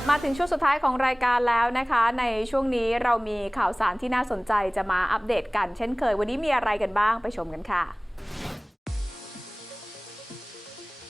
ลับมาถึงช่วงสุดท้ายของรายการแล้วนะคะ ในช่วงนี้เรามีข่าวสารที่น่าสนใจจะมาอัปเดตกัน เช่นเคย วันนี้มีอะไรกันบ้างไปชมกันค่ะ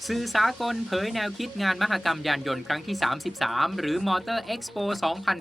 สื่อสากลเผยแนวคิดงานมหกรรมยานยนต์ครั้งที่ 33 หรือ Motor Expo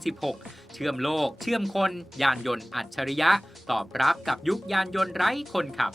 2016 เชื่อมโลก เชื่อมคน ยานยนต์อัจฉริยะ ตอบรับกับยุคยานยนต์ไร้คนขับ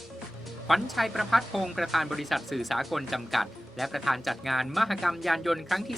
ขวัญชัยประพัฒพงศ์ประธานบริษัทสื่อสากลจำกัด และประธานจัดงานมหกรรมยานยนต์ครั้งที่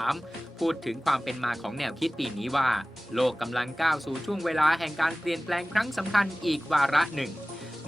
33 พูดถึงความเป็นมาของแนวคิดปีนี้ว่า โลกกำลังก้าวสู่ช่วงเวลาแห่งการเปลี่ยนแปลงครั้งสำคัญอีกวาระหนึ่ง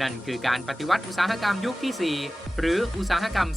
นั่นคือการปฏิวัติอุตสาหกรรมยุคที่ 4 หรืออุตสาหกรรม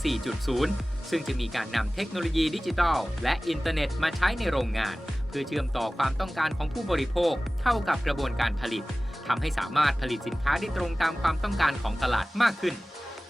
4.0 ซึ่งจะมีการนำเทคโนโลยีดิจิทัล และอินเทอร์เน็ตมาใช้ในโรงงาน เพื่อเชื่อมต่อความต้องการของผู้บริโภค เข้ากับกระบวนการผลิตทำให้สามารถผลิตสินค้าได้ตรงตามความต้องการของตลาดมากขึ้น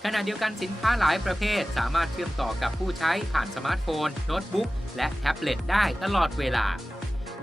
ขณะเดียวกันสินค้าหลายประเภท สามารถเชื่อมต่อกับผู้ใช้ผ่านสมาร์ทโฟน โน้ตบุ๊ก และแท็บเล็ตได้ตลอดเวลา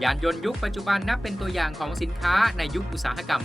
ยานยนต์ยุคปัจจุบันนับเป็นตัวอย่างของสินค้าในยุคอุตสาหกรรม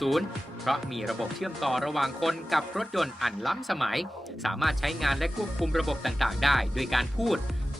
4.0 เพราะมีระบบเชื่อมต่อระหว่างคนกับรถยนต์อันล้ำสมัย สามารถใช้งานและควบคุมระบบต่างๆ ได้ด้วยการพูด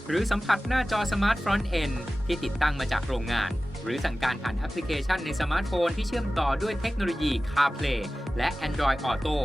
หรือสัมผัสหน้าจอสมาร์ทฟรอนต์เอนที่ติดตั้งมาจากโรงงานหรือสั่งการผ่านแอปพลิเคชันในสมาร์ทโฟนที่เชื่อมต่อด้วยเทคโนโลยี CarPlay และ Android Auto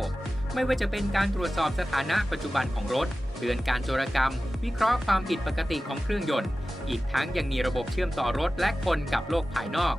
ไม่ว่าจะเป็นการตรวจสอบสถานะปัจจุบันของรถ เตือนการโจรกรรม วิเคราะห์ความผิดปกติของเครื่องยนต์ อีกทั้งยังมีระบบเชื่อมต่อรถและคนกับโลกภายนอก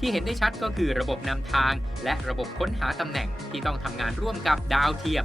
ที่เห็นได้ชัดก็คือระบบนำทาง และระบบค้นหาตำแหน่งที่ต้องทำงานร่วมกับดาวเทียม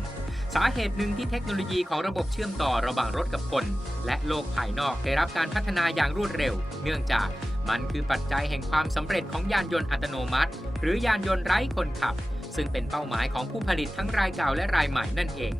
สาเหตุหนึ่งที่เทคโนโลยีของระบบเชื่อมต่อระหว่างรถกับคน และโลกภายนอกได้รับการพัฒนาอย่างรวดเร็ว เนื่องจากมันคือปัจจัยแห่งความสำเร็จของยานยนต์อัตโนมัติ หรือยานยนต์ไร้คนขับ ซึ่งเป็นเป้าหมายของผู้ผลิตทั้งรายเก่าและรายใหม่นั่นเอง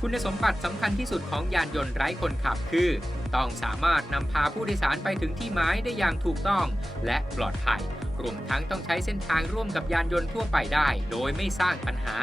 คุณสมบัติสำคัญที่สุดของยานยนต์ไร้คนขับคือ ต้องสามารถนำพาผู้โดยสารไปถึงที่หมายได้อย่างถูกต้อง และปลอดภัยรวมทั้งต้องใช้เส้นทางร่วมกับยานยนต์ทั่วไปได้ โดยไม่สร้างปัญหา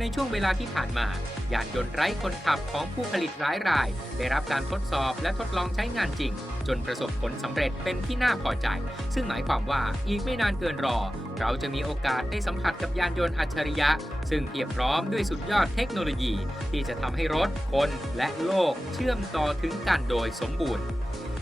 ในช่วงเวลาที่ผ่านมา ยานยนต์ไร้คนขับของผู้ผลิตหลายราย ได้รับการทดสอบและทดลองใช้งานจริง จนประสบผลสำเร็จเป็นที่น่าพอใจ ซึ่งหมายความว่าอีกไม่นานเกินรอ เราจะมีโอกาสได้สัมผัสกับยานยนต์อัจฉริยะ ซึ่งเพียบพร้อมด้วยสุดยอดเทคโนโลยี ที่จะทำให้รถ คนและโลก เชื่อมต่อถึงกันโดยสมบูรณ์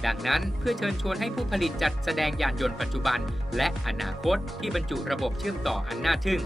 ดังนั้นเพื่อเชิญชวนให้ผู้ผลิตจัดแสดงยานยนต์ปัจจุบัน และอนาคตที่บรรจุระบบเชื่อมต่ออันน่าทึ่ง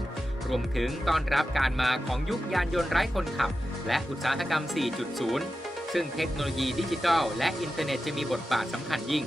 รวมถึงต้อนรับการมาของยุคยานยนต์ไร้คนขับ และอุตสาหกรรม 4.0 ซึ่งเทคโนโลยีดิจิทัล และอินเทอร์เน็ตจะมีบทบาทสำคัญยิ่ง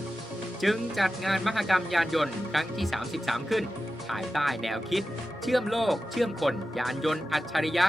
จึงจัดงานมหกรรมยานยนต์ครั้งที่ 33 ขึ้น ภายใต้แนวคิด เชื่อมโลก เชื่อมคน ยานยนต์อัจฉริยะ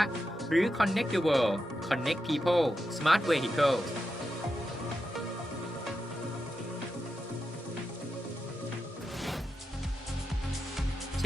หรือ Connect the World Connect People Smart Vehicles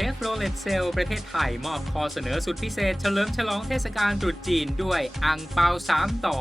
ชฟโรเลตเซลประเทศไทย มอบข้อเสนอสุดพิเศษ เฉลิมฉลองเทศกาลตรุษจีนด้วยอังเปา 3 ต่อ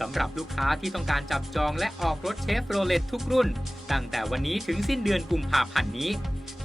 สำหรับลูกค้าที่ต้องการจับจองและออกรถเชฟโรเลตทุกรุ่น ตั้งแต่วันนี้ถึงสิ้นเดือนกุมภาพันธ์นี้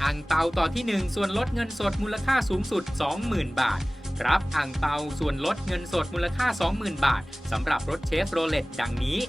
อังเปาต่อที่ 1 ส่วนลดเงินสดมูลค่าสูงสุด 20,000 บาทรับอ่างเปาส่วนลดเงินสดมูลค่า 20,000 บาทสำหรับรถเชฟโรเลตดังนี้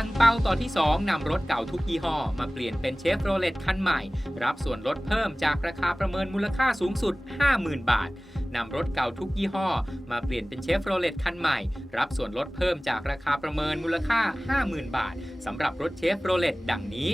อังเปาต่อที่ 2นำรถเก่าทุกยี่ห้อ มาเปลี่ยนเป็นเชฟโรเลตคันใหม่ รับส่วนลดเพิ่มจากราคาประเมินมูลค่าสูงสุด 50,000 บาทนำรถเก่าทุกยี่ห้อ มาเปลี่ยนเป็นเชฟโรเลตคันใหม่ รับส่วนลดเพิ่มจากราคาประเมินมูลค่า 50,000 บาทสำหรับรถเชฟโรเลตดังนี้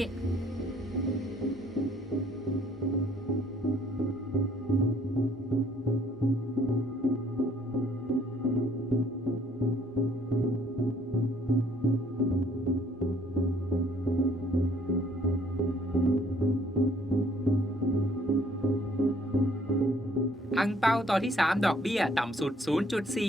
งเปาต่อที่ 3 ดอกเบี้ย ต่ำสุด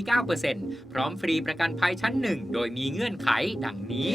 0.49%พร้อมฟรีประกันภัยชั้น 1 โดยมีเงื่อนไขดังนี้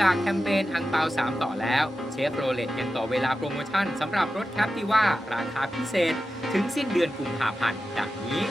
จากแคมเปญอังเปา 3 ต่อแล้ว เชฟโรเลตยังต่อเวลาโปรโมชั่นสำหรับรถแคปที่ว่าราคาพิเศษถึงสิ้นเดือนกุมภาพันธ์ดังนี้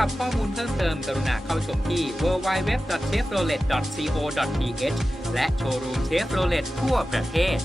รับข้อมูลเพิ่มเติมกรุณาเข้าชมที่ www.chevrolet.co.th และโชว์รูมเชฟโรเลตทั่วประเทศ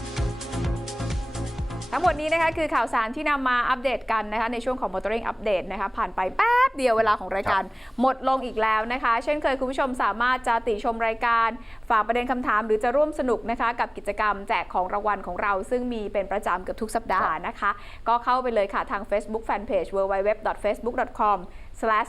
ทั้งหมดนี้นะคะคือข่าวสารที่นำมาอัปเดตกันนะคะในช่วงของ Motoring Update นะคะผ่านไปแป๊บเดียวเวลาของรายการหมดลงอีกแล้วนะคะ เช่นเคยคุณผู้ชมสามารถจะติชมรายการ ฝากประเด็นคำถามหรือจะร่วมสนุกนะคะ กับกิจกรรมแจกของรางวัลของเรา ซึ่งมีเป็นประจำเกือบทุกสัปดาห์นะคะ ก็เข้าไปเลยค่ะทาง Facebook Fanpage www.facebook.com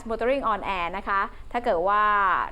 motoringonair นะคะ ถ้าเกิดว่า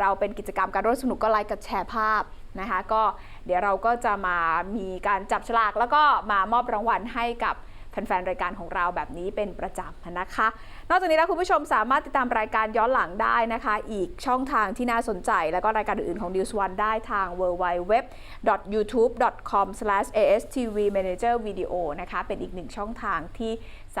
เราเป็นกิจกรรมการร่วมสนุกก็ไลค์กับแชร์ภาพ นะคะก็เดี๋ยวเราก็จะมามีการจับฉลากแล้วก็มามอบรางวัลให้กับแฟนๆ รายการของเราแบบนี้เป็นประจำนะคะ นอกจากนี้แล้วคุณผู้ชมสามารถติดตามรายการย้อนหลังได้นะคะ อีกช่องทางที่น่าสนใจ แล้วก็รายการอื่นๆ ของ News One ได้ทาง www.youtube.com/astvmanagervideo นะคะ เป็นอีกหนึ่งช่องทางที่ส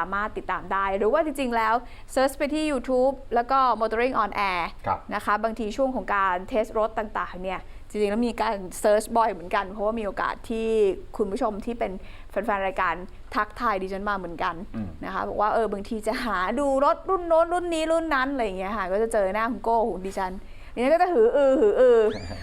ามารถติดตามได้ หรือว่าจริงๆ แล้วเซิร์ชไปที่ YouTube แล้วก็ Motoring on Air ครับนะคะ บางทีช่วงของการเทสรถต่างๆ เนี่ยจ ริงๆ แล้วมีการเซิร์ชบ่อยเหมือนกัน เพราะว่ามีโอกาสที่คุณผู้ชมที่เป็นแฟนๆ รายการทักทายดิฉันมาเหมือนกันอืมนะคะบอกว่าเออบางทีจะหาดูรถรุ่นโน้นรุ่นนี้รุ่นนั้นอะไรอย่างเงี้ยค่ะก็จะเจอหน้าคุณโก้ของดิฉันดิฉันก็จะหืออือหืออือ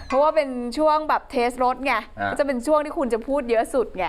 เพราะว่าเป็นช่วงแบบเทสรถไงอ่าก็จะเป็นช่วงที่คุณจะพูดเยอะสุดไง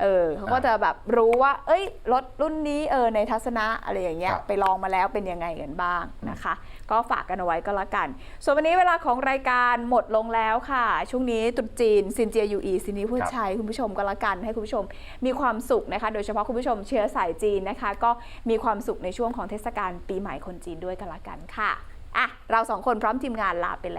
เออเขาก็จะแบบรู้ว่า เอ้ยรถรุ่นนี้เออในทัศนะอะไรอย่างเงี้ยครับไปลองมาแล้วเป็นยังไงกันบ้างนะคะ ก็ฝากกันเอาไว้ก็แล้วกัน ส่วนวันนี้เวลาของรายการหมดลงแล้วค่ะ ช่วงนี้ตรุษจีนซินเจียยูอีซินีพูดชัยคุณผู้ชมก็แล้วกัน ให้คุณผู้ชมมีความสุขนะคะ โดยเฉพาะคุณผู้ชมเชื้อสายจีนนะคะ ก็มีความสุขในช่วงของเทศกาลปีใหม่คนจีนด้วยกันละกันค่ะอะเราสองคนพร้อมทีมงานลาไปแ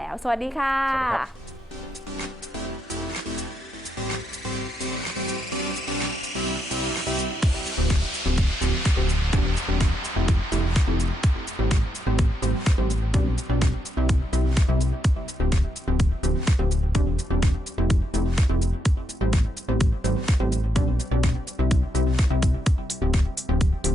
ล้ว สวัสดีค่ะสวัสดีครับ